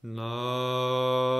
By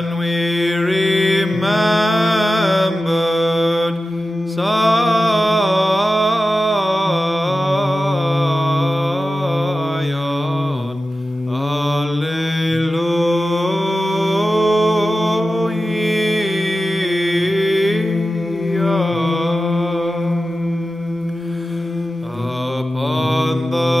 Upon the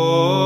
Oh.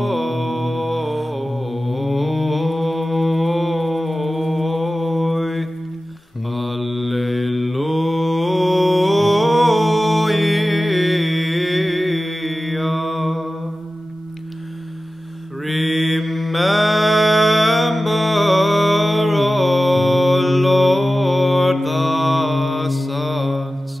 Sons,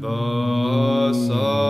the sons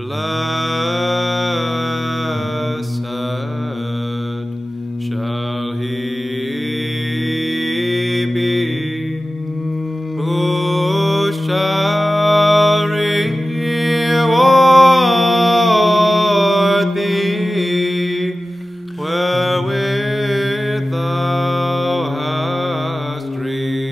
blessed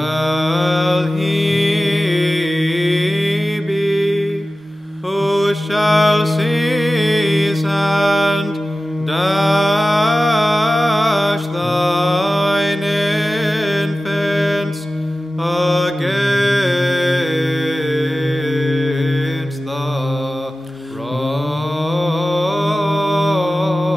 shall he